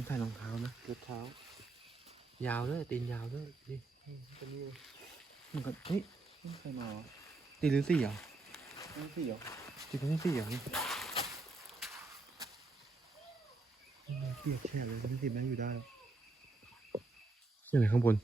การใส่รองเท้านะรองเท้า ยาวด้วยตีนยาวด้วยดิเป็นนี่เลยมันก็เฮ้ยไม่ใครมาวะตีนหรือสี่เหรอไม่สี่เหรอตีนไม่สี่เหรอนี่ไม่เปียกแฉะเลยไม่สิแม่งอยู่ได้เสียงอะไรข้างบน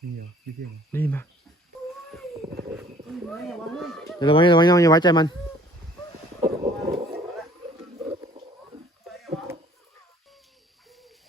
นี่เหรอไม่เที่ยงเหรอนี่มาไม่อย่าวะเฮ้ยอย่าระวังอย่าระวังอย่าไว้ใจมัน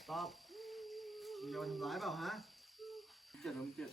ตอบมีโด นทำร้ายเปล่าฮะเจ็บนะมึงเจ็บ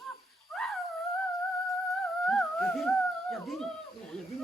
อย่าดิ้นอย่าดิ้นโอ้โหอย่าดิ้น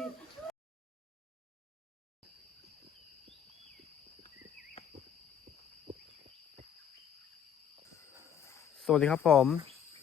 สวัสดีครับผม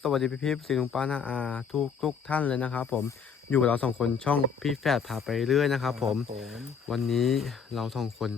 สวัสดีพี่พี่ๆสิลุงป้านาอาทุกทุกท่านเลยนะครับผมอยู่กับเราสองคนช่องพี่แฝดพาไปเรื่อยนะครับผมผมวันนี้เราสองคน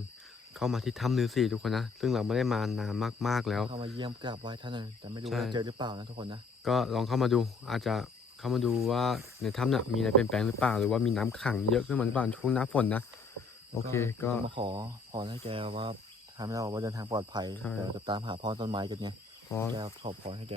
เข้ามาที่ถ้ำฤาษีทุกคนนะ ซึ่งเราไม่ได้มานานมากๆแล้ว เข้ามาเยี่ยมกราบไหว้ท่านหน่อยแต่ไม่รู้ใช่ว่าเจอหรือเปล่านะทุกคนนะ ก็ลองเข้ามาดูอาจจะเข้ามาดูว่าในถ้ำเนี่ยมีอะไรเปลี่ยนแปลงหรือเปล่า หรือว่ามีน้ำขังเยอะขึ้นมาหรือเปล่าช่วงหน้าฝนนะ โอเคก็มาขอพรให้แกว่าทำให้เราว่าเดินทางปลอดภัยใช่เดี๋ยวจะตามหาพ่อต้นไม้กันไงเพราะแกขอพรให้แก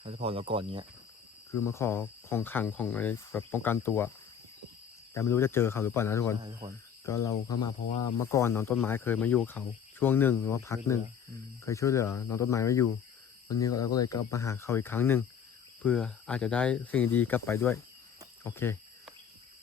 ให้พรเราก่อนเนี้ยคือมาขอของขังของอะไรแบบป้องกันตัว แต่ไม่รู้จะเจอเขาหรือเปล่านะทุกคน ใช่ทุกคน ก็เราเข้ามาเพราะว่าเมื่อก่อนน้องต้นไม้เคยมาอยู่เขาช่วงหนึ่งหรือว่าพักหนึ่งอืมเคยช่วยเหลือน้องต้นไม้ไว้อยู่วันนี้เราก็เลยกลับมาหาเขาอีกครั้งหนึ่งเพื่ออาจจะได้สิ่งดีๆกลับไปด้วย โอเค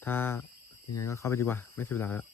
ถ้ายังไงก็เข้าไปดีกว่าไม่เสียเวลาแล้ว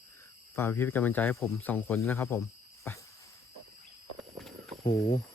ฝากพี่เป็นกำลังใจให้ผมสองคนด้วยนะครับผมไปโห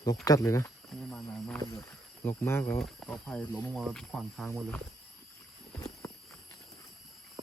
ลกจัดเลยนะนี่มานานมากเลยลกมากแล้วก็ภัยล้มลงมาขวางทางหมดเลย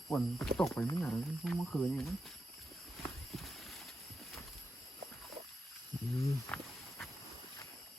ฝนตกไปไม่นานเพิ่งเมื่อคืนเองอืม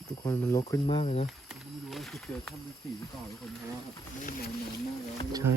ทุกคนมันลกขึ้นมากเลยนะผมไม่รู้ว่าจะเจอถ้ำฤาษีหรือเปล่าทุกคนเพราะว่าไม่ได้นานนานมากแล้วไม่รู้ใช่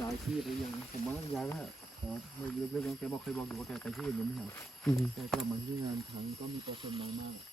ย้ายที่หรือยังผมว่าย้ายแล้วแหละแต่ว่าไม่เรื่องๆแกบอกเคยบอกอยู่ว่าแกไปที่อื่นยังไม่เห็นอืมแกกลับมาที่งานครั้งก็มีเปอร์เซ็นต์น้อยมากอะ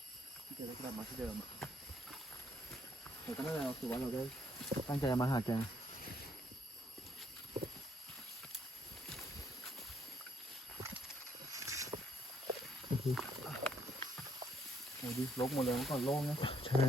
ที่แกได้กลับมาที่เดิมอะแต่ก็ไม่เป็นไรเราถือว่าเราได้ตั้งใจมาหาแก โอ้ดิลกหมดเลยเมื่อก่อนโล่งนะใช่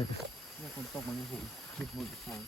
เนี่ยฝนตกมันโอ้โหผิดหมดทาง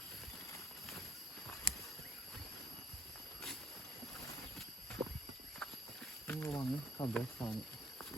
ต้องระวังนะขับรถฟัง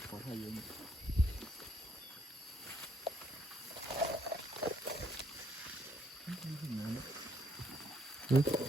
ขอถ่ายเยอะหน่อยไม่ถึงน้ำนะ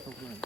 ตกเลย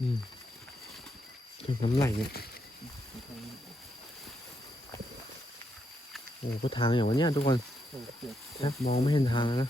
อืมถึง น้ำไหลเนี่ย โอ้ก็ทางอย่างวะเนี่ยทุกคนเสียเสียแทบมองไม่เห็นทางแล้วนะ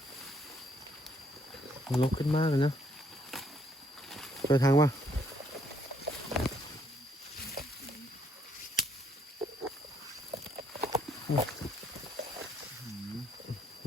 มันลกขึ้นมากเลยนะเจอทางวะ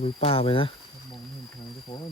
ลุยป่าไปนะ มองไม่เห็นทางทุกคน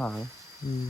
นอนปกผาอืม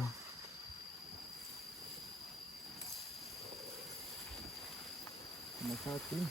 ธรรมชาติจริง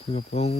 ถึงกับต้อง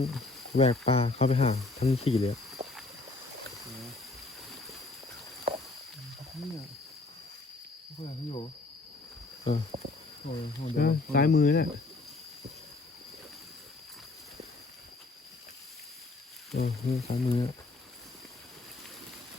แหวกป่าเข้าไปหาทั้งสี่เลยอะเนี่ยเพื่อนพี่โยเออโอ้ยโหเอเดี๋ยวอซ้ายมือเนี่ยเออนี่ซ้ายมือเนี่ย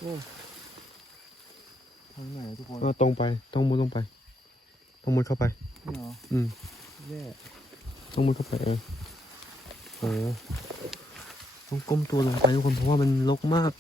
โอ้ทางไหนทุก คน ก็ตรงไป ต้องมุดลงไป ต้องมุดเข้าไป นี่เหรออืม แย่ต้องมุดเข้าไปเออโอ้โหต้องก้มตัวลงไปทุกคนเพราะว่ามันรกมาก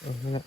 เออนั่นแหละ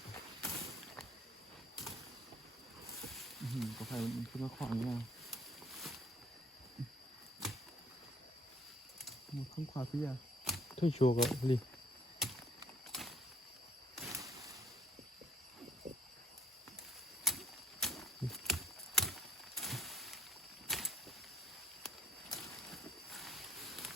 อื้อหือกาแฟมันขึ้นมาขวางนี่นะ หมดข้างขวาพี่อะถ้าชัวร์ก็รีบ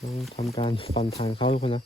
ต้องทำการฟันทางเข้าทุกคนนะ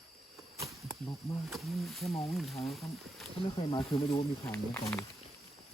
ลกมากไม่แค่มองไม่เห็นทางถ้าถ้าไม่เคยมาคือไม่รู้ว่ามีทางนี้ตรงนี้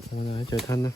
ภาวนาให้เจอท่านนะ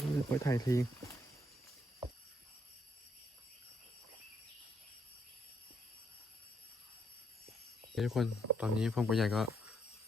ถึงไปถ่ายทีเดี๋ยวทุกคน ตอนนี้ผมกับใหญ่ก็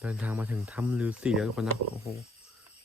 เดินทางมาถึงถ้ำลือสีแล้วทุกคนนะ โอ้โห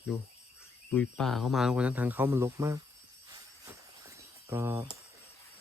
ดูลุยป่าเข้ามาทุกคนนะทางเข้ามันรกมาก ก็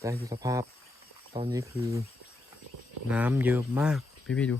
ได้ดูสภาพ ตอนนี้คือ น้ำเยอะมาก พี่พี่ๆดู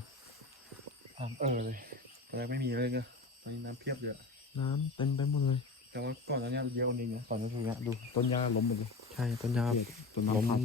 ทำเออเลยตอนแรกไม่มีเลยเนอะตอนนี้น้ำเพียบเลยอะน้ำเต็มไปหมดเลย แต่ว่าก่อนหน้านี้เยอะกว่านี้นะตอนนี้นตรงเนี้ยดูต้นหญ้าล้มหมดเลยใช่ต้นยาเกลียดต้นล้มน้ำพัด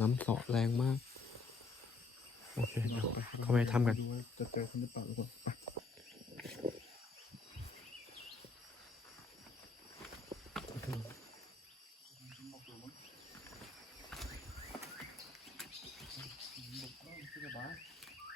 น้ำเสาะแรงมาก โอเคเดี๋ยวเข้าไปทำกันดูว่าจะเจอคนหรือเปล่าทุกคนไป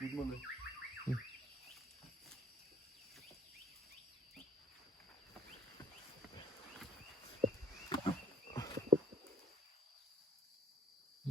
มิดหมดเลย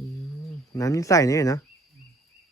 อืมน้ำนี่ ใส่นี่นะ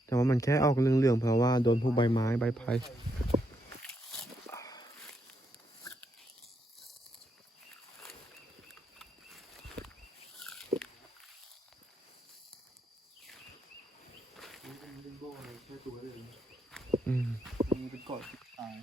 แต่ว่ามันแค่ออกเหลืองๆเพราะว่าโดนพวกใบไม้ใบไผ่ นี่เป็นลิงโก้อะไรแค่ตัวเลยนะ อืม มีเป็นเกาะตาย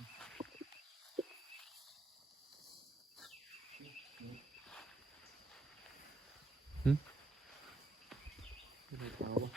ไม่ได้เท้าปะ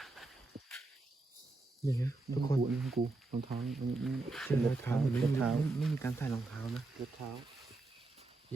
อย่างเงี้ย นี่ ทุก ของ คน กูนี่ของกูรองเท้าอันนี้นี่ เส้นรองเท้าเหมือนไม่ รอง มี เท้า ไม่ไม่มีการใส่รองเท้านะ รองเท้าย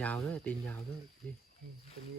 าวด้วยตีนยาวด้วยดิเป็นนี่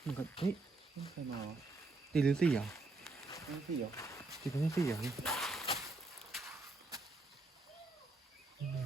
เหมือนกันเฮ้ยไม่ใครมาเหรอตีหรือสี่เหรอไม่สี่เหรอตีหรือสี่เหรอนี่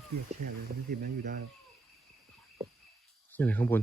เปียกแฉะเลยไม่สิแม่งอยู่ได้เสียงอะไรข้างบน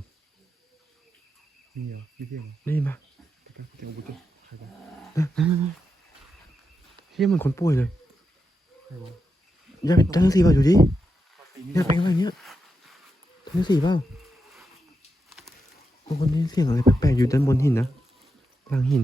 นี่เหรอไม่เที่ยงเหรอได้ยินปะเดี๋ยวไปเจออาวุธกันใครวะเฮียเหมันคนป่วยเลยใครวะอย่าไปจังสีเปล่าอยู่ดิปีนี้เนี่ยเป็นอะไรเนี่ย จังสีเปล่าบางคนได้ยินเสียงอะไรแปลกๆอยู่ด้านบนหินนะกลางหิน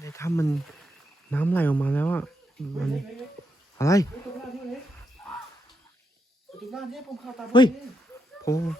ในถ้ำมันน้ำไหลออกมาแล้วอะมันอะไรเฮ้ยโอ้เฮ้ย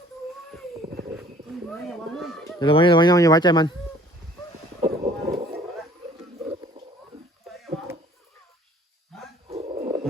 มเฮ้ยอย่าระวังอย่าระวังอย่าไว้ใจมัน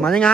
มาได้ไง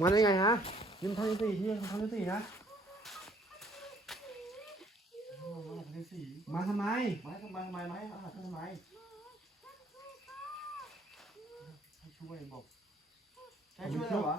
มาได้ไงฮะยิ้มทำยังสี่ที่ทำยังสี่นะมาที่สี่มาทำไมมาให้ทำไมทำไมมาให้อาหารทำไมให้ช่วยบอกให้ช่วยเหรอวะ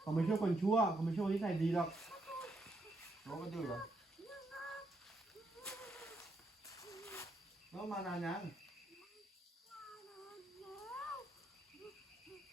เขาไม่ช่วยคนชั่วเขาไม่ช่วยที่ใส่ดีหรอกน้องก็ดื้อเหรอน้องมานานยัง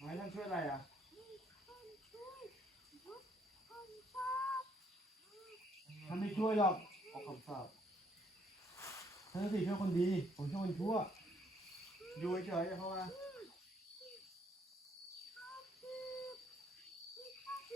มาให้ท่านช่วยอะไรอะท่านไม่ช่วยหรอกออกคำสาปท่านสี่ช่วยคนดี ผมช่วยคนชั่ว อยู่เฉยๆอย่าเข้ามา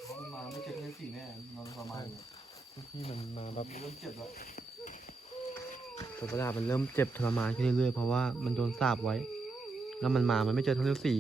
เขามาไม่เจ็บไม่สี่แน่นอนประมาณนี้ที่มันมาแบบเริ่มเจ็บแล้วตัวประหลาดมันเริ่มเจ็บทรมานขึ้นเรื่อยๆเพราะว่ามันโดนสาบไว้ แล้วมันมา มันไม่เจอทั้งฤาษี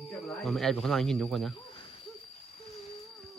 มึงเจ็บอะไรมันไม่แอบอยู่ข้างหลังหินทุกคนนะ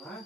ฮะ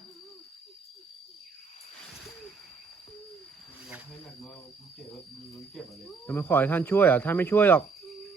อยากให้หนักน้อยมึงเจ็บแล้วมึงเจ็บอะไรจะมาขอให้ท่านช่วยเหรอะท่านไม่ช่วยหรอก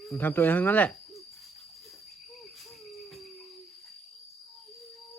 มันทำตัวเองทั้งนั้นแหละ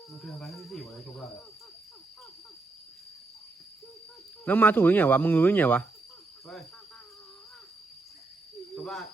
มันคือทำร้ายที่สี่วันอะไรทุกอย่างแล้วมาถูกยังไงวะ มึงรู้ยังไงวะเฮ้ยทุกบ้าน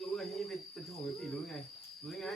รู้ไงนี่เป็นเป็นของที่สี่รู้ไง รู้ได้ไง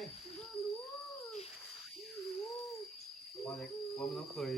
ว่าเล็กว่ามันต้องเคย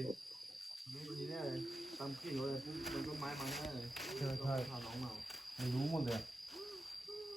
นี่นี่แน่เลยตามกลิ่นเลยปุ๊บมันก็ไม้มาแน่เลยใช่ใช่ พาน้องเมาไม่รู้หมดเลย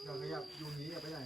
อยากขยับอยู่นี้อยากไปไหน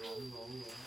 ร้องร้องร้อง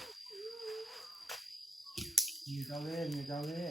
มีเจ้าเล่มีเจ้าเล่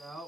แล้ว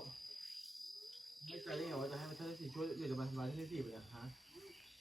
ไม่ใจได้ไงว่าจะให้มันท่านสี่ช่วยหรือจะมาทำลายท่านสี่ไปเนี่ยฮะ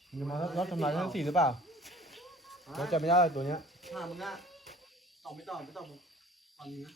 มันจะมาลดทำลายทั้งสี่หรือเปล่าเราจะไม่ได้ตัวเนี้ยถ้ามึงอะตอบไม่ตอบไม่ตอบมึงฟังมึงนะ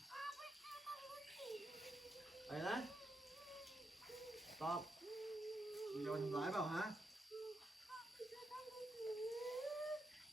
อะไรนะตอบมึงจะมาทำร้ายเปล่าฮะ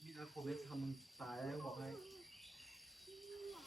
มีแต่ผมจะทำมึงตายแล้วบอกให้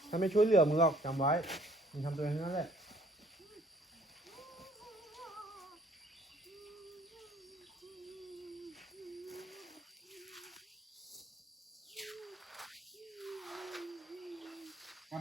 ถ้าไม่ช่วยเหลือมึงหรอกจำไว้มึงทำตัวเองนั่นแหละ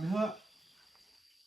ไปเถอะ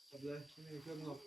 กลับเลยไม่มีช่วยมึงหรอก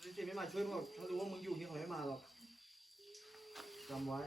ท่านสี่ไม่มาช่วยมึงหรอกถ้ารู้ว่ามึงอยู่นี่เขาไม่มาหรอกจำไว้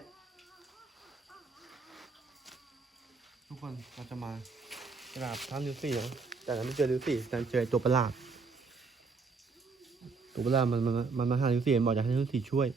ทุกคนเราจะมากราบท่านฤาษีนะแต่เราไม่เจอฤาษีแต่เจอตัวประหลาด ตัวประหลาดมันมันมันมาหาฤาษีมันบอกจะให้ฤาษีช่วย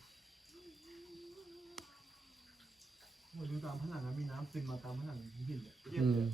เราดูตามผนังนะมีน้ำซึมมาตามผนังหินเนี่ยเยี่ยอืมมเลย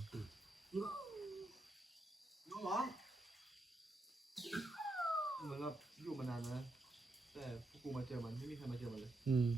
น้ องร้องเหมือนกับอยู่มานานนะ แต่พวกกูมาเจอมันไม่มีใครมาเจอมันเลยอืม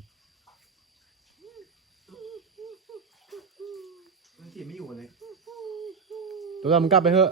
บางทีไม่อยู่เลยตัวเรามันกลับไปเถอะ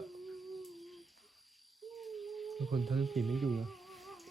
ทุกคนท่านฤาษีไม่อยู่นะ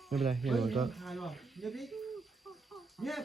ไม่เป็นไรอย่างน้อยก็คายว่ะเงียบดิเงียบ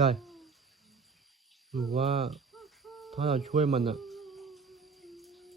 ยายหรือว่าถ้าเราช่วยมันอะ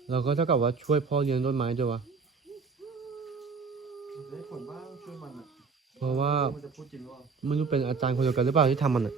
เราก็เท่ากับว่าช่วยพ่อเลี้ยงต้นไม้ด้วยวะ มันจะได้ผลบ้างช่วยมันอะเพราะว่า มันจะพูดจริงหรือเปล่าไม่รู้เป็นอาจารย์คนเดียวกันหรือเปล่าที่ทำมันอะ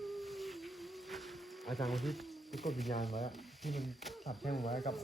อาจารย์คนที่ที่กดวิญญาณไว้อะที่มันสับแช่งไว้กับ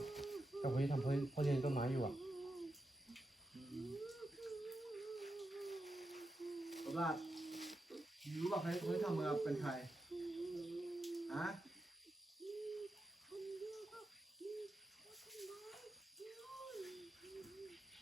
กับคนที่ทำพ่อพ่อเลี้ยงต้นไม้อยู่อะตบลาดรู้ป่ะใครคนที่ทำมึงอะเป็นใคร ฮะ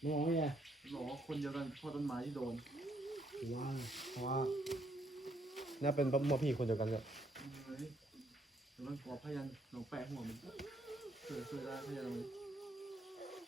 ไม่ร้องไงบอกว่าคนเดียวกันพ่อต้นไม้ที่โดนว่าเพราะว่าน่าเป็นหมอผีคนเดียวกันเลยเฮ้ยเดี๋ยวมันกรอบพยันหลงแปะหัวมันช่วยช่วยได้พยันเลย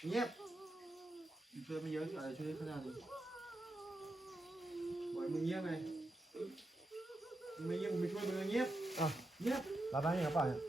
เงียบช่วยไม่เยอะอะไรช่วยได้ขนาดนี้บอกให้มึงเงียบไงมึงไม่เงียบมึงไม่ช่วยมึงเงียบอะ เงียบรับได้ยังครับป่ะเนี่ย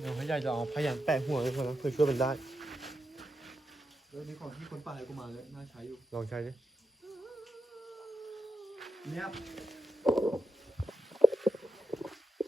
เดี๋ยวให้ยายจะเอาพยานแปะหัวเลยคนนะเพื่อช่วยมันได้เออมีของที่คนป่าให้กูมาเลยน่าใช้อยู่ลองใช้ดิเงียบ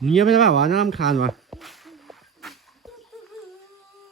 เงียบไม่ใช่ป่าวะน่ารำคาญวะ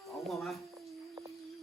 เอาออกมา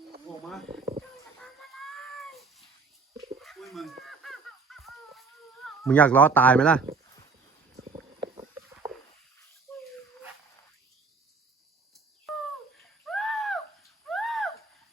เอาออกมาช่วยมึง มึงอยากล้อตายไหมล่ะ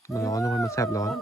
มันร้อนทุกคนมันแสบร้อน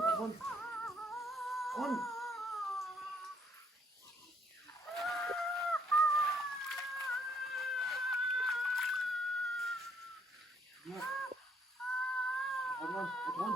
อดทนอดทน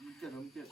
มันเจ็บมันเจ็บ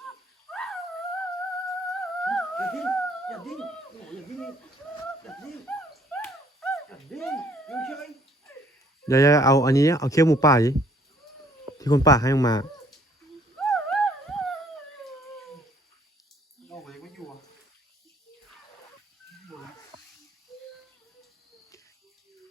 อย่าดิ้นอย่าดิ้นโอ้ยอย่าดิ้นอย่าดิ้นอย่าดิ้นอยู่เฉยเดี๋ยวๆเอาอันนี้เอาเคี้ยวหมูป่าดิที่คนป่าให้มาโอ้ยไม่อยู่อะ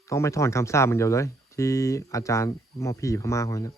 ต้องไปถอนคำสาปมึงเดียวเลย ที่อาจารย์หมอผีพม่าคนนั้นนะ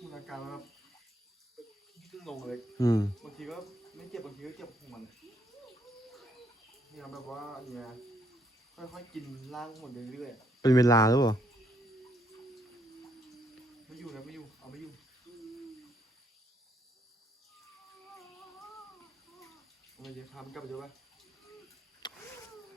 คุณอาการแบบขึ้นลงเลยอืมบางทีก็ ไม่เจ็บบางทีก็เจ็บของมันเนี่ยแบบว่าเนี่ยค่อยๆกินล่างหมดเรื่อยๆอะเป็นเวลาหรือเปล่าไม่อยู่นะไม่อยู่เอาไม่อยู่ทำไมจะพามันกลับไปเจอปะ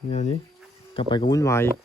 เนี่ยนี่กลับไปก็วุ่นวายอีก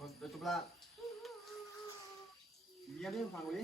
คนเดี๋ยวจุบละเมียนี่ฟังกูดิ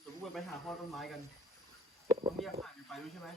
เดี๋ยวพวกมึงไปหาพ่อต้นไม้กัน ต้องเรียกผ่านอยู่ไปด้วยใช่ไหม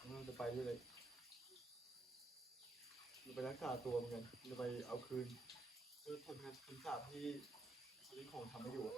เออจะไปด้วยเลยจะไปรักษาตัวเหมือนกันจะไปเอาคืนเพื่อทำงานคำสาปที่คนที่ของทำไม่อยู่อะ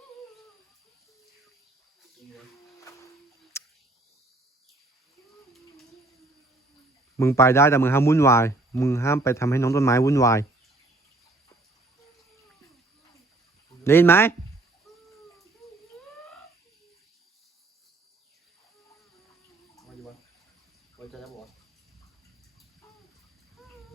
จริงไหมมึงไปได้แต่มึงห้ามวุ่นวาย มึงห้ามไปทำให้น้องต้นไม้วุ่นวายได้ยินไหม มาอยู่วะไว้ใจได้ปะวะ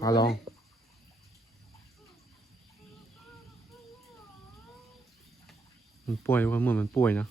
พาลอง มันป่วยว่าเหมือนมันป่วยนะ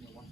เดี๋ยววะ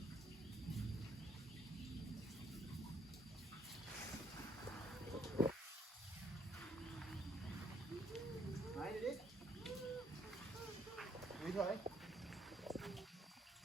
ไหนดูดิดูเฉย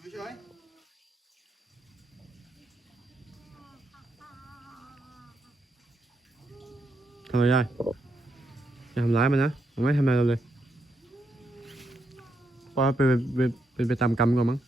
ดูเฉย ทำ อะไรได้อย่าทำร้ายมันนะมันไม่ทำอะไรเราเลยเพราะว่าเป็นเป็นเป็นไปตามกรรมก่อนมั้ง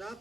จับ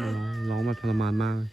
ร้องร้องแบบทรมานมากเลย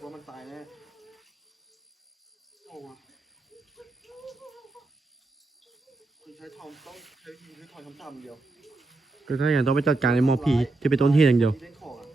ทำอย่างนี้นานๆกว่ามันตายแน่โอ้วะคุณใช้ทอมต้องใช้วิธีคือถอนคำสาปอย่างเดียวก็ถ้าอย่างต้องไปจัดการไอ้หมอผีที่เป็นต้นเหตุอย่างเดียว ที่เล่นของอะ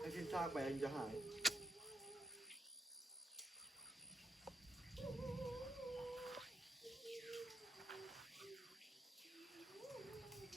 ให้ทิ้งซากไปมันจะหาย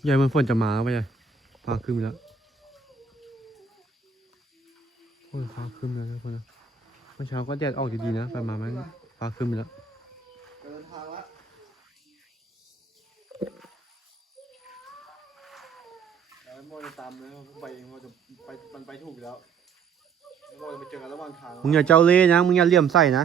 ยายมันฝนจะมาแล้วไปยายฟ้าครึ้มแล้วโอ้ยฟ้าครึ้มแล้วทุกคนนะเมื่อเช้าก็แดดออกดีๆนะไปมาแม่งฟ้าครึ้มไปแล้วเดินทางละแล้วโมจะตามเลยไปเองโมจะไปมันไปถูกอยู่แล้วแล้วโมจะไปเจอกันระหว่างทางมึงอย่าเจ้าเล่ห์นะมึงอย่าเหลี่ยมใส่นะ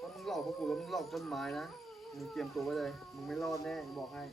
ถ้ามึงหลอกพวกกูแล้วมึงหลอกต้นไม้นะมึงเตรียมตัวไว้เลยมึงไม่รอดแน่บอกให้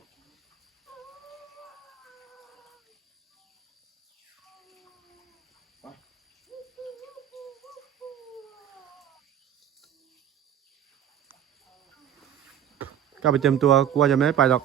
กลับไปเตรียมตัวกลัวจะไม่ได้ไปหรอก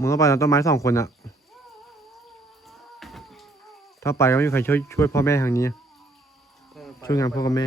มึงก็ไปกับต้นไม้สองคนอะถ้าไปก็ไม่มีใครช่วยช่วยพ่อแม่ทางนี้ ช่วยงานพวกกับแม่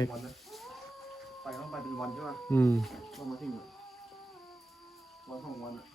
ไปต้องไปเป็นวันใช่ป่ะอืมต้องมาถึงวันสองวันอะ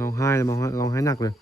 ร้องไห้เลยร้องไห้ร้องไห้หนักเลย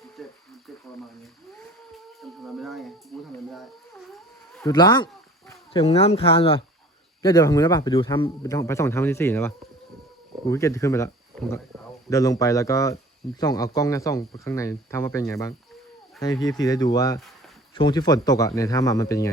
มันเจ็บมันเจ็บทรมานไงทำอะไรไม่ได้ไงกูทำอะไรไม่ได้ หยุดร้องเสียงน้ำคานว่ะเดี๋ยวเดินทางนู้นได้ปะไปดูถ้ำไปต้องไปส่องถ้ำที่สี่นะปะกูขี้เกียจขึ้นไปแล้วผมก็เดินลงไปแล้วก็ส่องเอากล้องเนี่ยส่องข้างในถ้ำว่าเป็นไงบ้าง ให้พี่ซีได้ดูว่าช่วงที่ฝนตกอะในถ้ำอะมันเป็นยังไง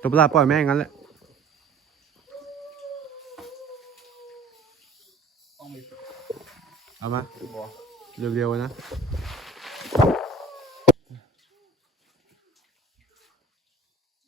ตัวประหลาดปล่อยแม่งั้นแหละต้องมีเอามาเร็วๆนะ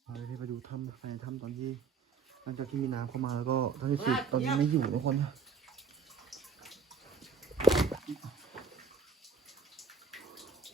พาพี่ไปดูถ้ำภายในถ้ำตอนที่หลังจากที่มีน้ำเข้ามาแล้วก็ท่านที่สิตอนนี้ไม่อยู่ทุกคน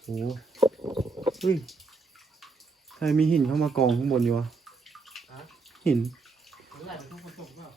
โอ้โหเฮ้ยใครมีหินเข้ามากองข้างบนอยู่วะหินไหลไปทุกคนตกเปล่า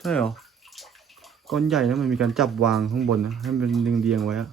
ใช่เหรอก้อนใหญ่นะมันมีการจับวางข้างบนนะให้มันเป็นเรียงๆไว้อะ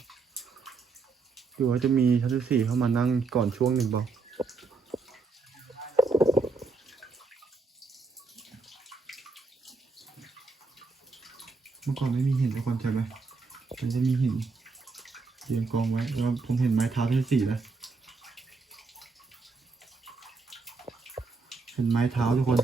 ดูว่าจะมีชั้นที่สี่เข้ามานั่งก่อนช่วงหนึ่งเปล่า มื่อก่อนไม่มีหินทุกคนใช่ไหมมันจะมีหินเรียงกองไว้แล้วผมเห็นไม้เท้าชั้นที่สี่แล้วเห็นไม้เท้าทุกคน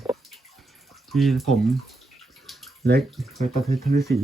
ที่ผมเล็กเคยตัดให้ทั้งที่สี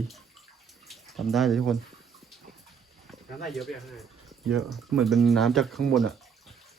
จำได้เลยทุกคนน้ำไหลเยอะไปข้างในเยอะเหมือนเป็นน้ำจากข้างบนอะ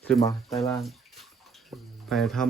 ขึ้นมาใต้ล่างไปในถ้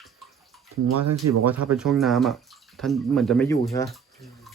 ำถึงว่าทั้งสี่บอกว่าถ้าเป็นช่วงน้ำอะท่านเหมือนจะไม่อยู่ใช่ไหม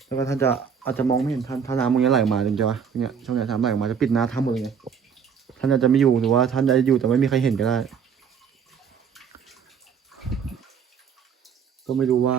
แล้วก็ท่านจะอาจจะมองไม่เห็นท่านถ้าน้ำมันนี้ไหลออกมาจริงๆวะเนี่ยช่วงเนี้ยน้ำไหลออกมาจะปิดหน้าถ้ำหมดเลยไงท่านอาจจะไม่อยู่หรือว่าท่านจะอยู่แต่ไม่มีใครเห็นก็ได้ ก็ไม่รู้ว่า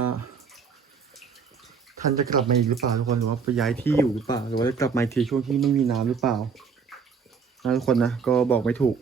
ท่านจะกลับมาอีกหรือเปล่าทุกคนหรือว่าไปย้ายที่อยู่หรือเปล่าหรือว่าจะกลับมาอีกทีช่วงที่ไม่มีน้ำหรือเปล่านะทุกคนนะก็บอกไม่ถูก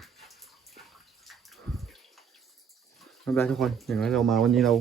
ไม่เป็นไรทุกคนอย่างไรเรามาวันนี้เรา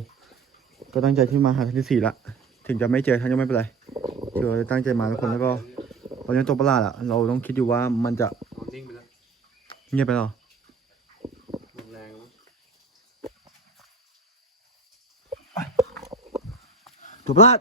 ก็ตั้งใจที่มาหาท่านที่สี่ละ ถึงจะไม่เจอท่านก็ไม่เป็นไรคือเราจะตั้งใจมาทุกคนแล้วก็ตอนนี้ตัวประหลาดอะเราต้องคิดอยู่ว่ามันจะนอนนิ่งไปแล้วเงียบไปหรอหมดแรงแล้วตัวประหลาด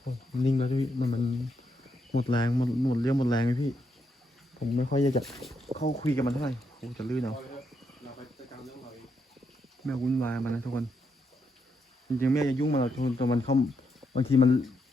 โอ้นิ่งแล้วพี่มันมันหมดแรงหมดหมดเรี่ยวหมดแรงเลยพี่ ผมไม่ค่อยอยากจะเข้าคุยกับมันเท่าไหร่โอ้จะลื่นเอาพอเลยเราไปจัดการเรื่องเราเองไม่วุ่นวายมันนะทุกคน จริงๆไม่อยากจะยุ่งมันหรอกทุกคนแต่มันเข้าบางทีมัน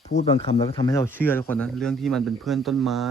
พูดบางคำแล้วก็ทำให้เราเชื่อทุกคนนะเรื่องที่มันเป็นเพื่อนต้นไม้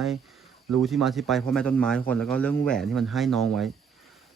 รู้ที่มาที่ไปพ่อแม่ต้นไม้ทุกคนแล้วก็เรื่องแหวนที่มันให้น้องไว้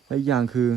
และอีกอย่างคือ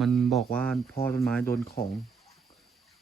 มันบอกว่าพ่อต้นไม้โดนของ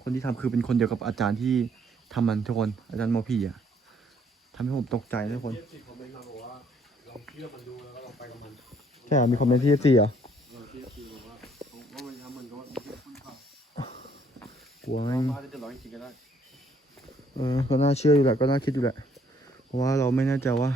คนที่ทำคือเป็นคนเดียวกับอาจารย์ที่ทำมันทุกคนอาจารย์หมอผีอะทำให้ผมตกใจนะทุกคน เทียบสิคอมเมนต์มาบอกว่าลองเชื่อมันดูแล้วก็ลองไปกับมัน ใช่เหรอมีคอมเมนต์ที่สี่เหรอ หัวแม่งว่าจะร้อยจริงก็ได้เออก็น่าเชื่ออยู่แหละก็น่าคิดอยู่แหละ เพราะว่าเราไม่แน่ใจว่า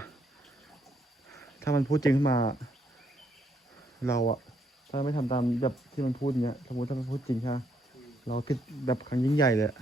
ถ้ามันพูดจริงขึ้นมา เราอะถ้าไม่ทำตามแบบที่มันพูดเนี้ยสมมติถ้ามันพูดจริงใช่ไหมเราคิดแบบครั้งยิ่งใหญ่เลยอะ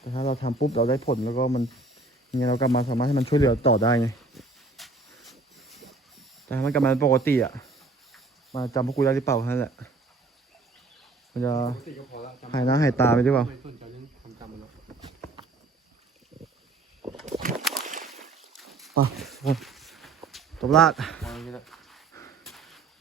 แต่ถ้าเราทำปุ๊บเราได้ผลแล้วก็มันเนี่ยเรากลับมาสามารถให้มันช่วยเหลือต่อได้ไงแต่ถ้ามันกลับมาเป็นปกติอะมาจำพวกกูได้หรือเปล่าแค่นั้นแหละ มันจะหายหน้าหายตาไปหรือเปล่าไม่สนใจเรื่องความจำมันหรอกอะจบลางนี้แหละ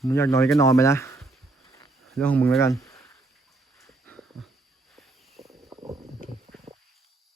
มึงอยากนอนก็นอนไปนะ เรื่องของมึงแล้วกัน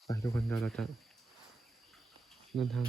ไปทุกคนเดี๋ยวเราจะเดินทาง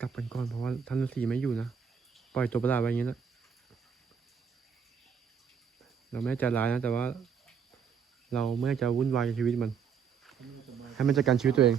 กลับกันก่อนเพราะว่าท่านฤาษีไม่อยู่นะ ปล่อยตัวประหลาดไว้อย่างนี้แหละ เราไม่ได้ใจะร้ายนะ แต่ว่า เราไม่อจะวุ่นวายกับชีวิตมัน ให้มันจัดการชีวิตตัวเอง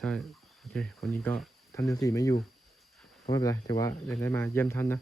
ใช่ โอเค วันนี้ก็ท่านฤาษีไม่อยู่ก็ไม่เป็นไรแต่ว่ายังได้มาเยี่ยมท่านนะ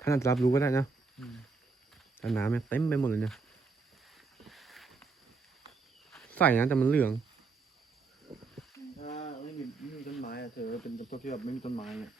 ท่านอาจจะรับรู้ก็ได้นะแต่น้ำเนี่ยเต็มไปหมดเลยเนี่ยใส่นะแต่มันเหลืองถ้าไม่มีไม่มีต้นไม้อะเธอเป็นตัวที่แบบไม่มีต้นไม้เนี่ย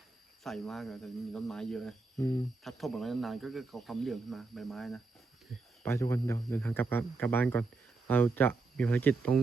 ใสมากเลยแต่มีต้นไม้เยอะนะอืมทัดทบแบบนั้นนานๆก็เกิดความเหลืองขึ้นมาใบไม้นะไปทุกคนเดี๋ยวเดินทางกลับบ้านกลับบ้านก่อน เราจะมีภารกิจต้อง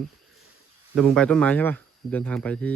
เดินมึงไปต้นไม้ใช่ปะเดินทางไปที่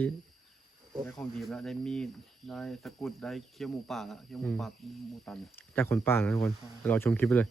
ได้ของดีมาแล้วได้มีดได้ตะกรุดได้เขี้ยวหมูป่าละเขี้ยวหมูป่าหมูตันจากคนป่านะทุกคนใช่เดี๋ยวเราชมคลิปไปเลย